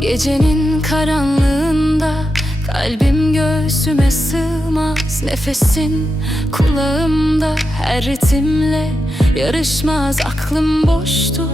Gecenin karanlığında Kalbim göğsüme sığmaz. Nefesin kulağımda Her ritimle yarışmaz. Aklım boştu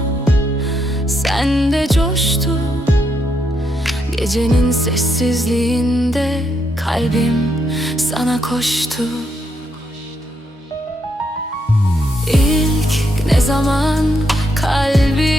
Sen de coştu. Gecenin sessizliğinde Kalbim sana koştu. İlk ne zaman kalbim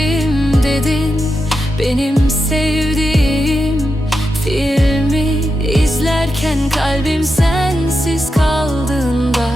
izlerken Kalbim sensiz kaldığında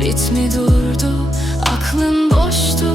Ritmi durdu, aklın boştu.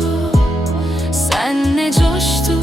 Sen ne coştu?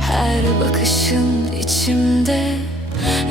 Her bakışın içimde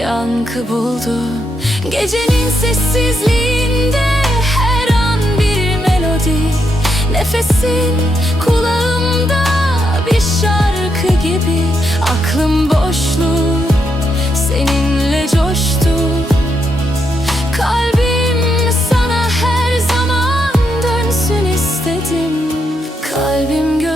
yankı buldu. Gecenin sessizliğinde her an bir melodi Nefesin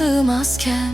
sığmazken.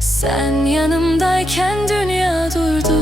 Sen yanımdayken dünya durdu.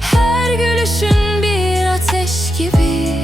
Her gülüşün bir ateş gibi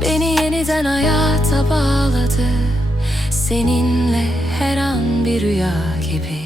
Beni yeniden hayata bağladı. Seninle her an bir rüya gibi.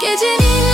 Gecenin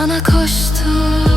sana koştu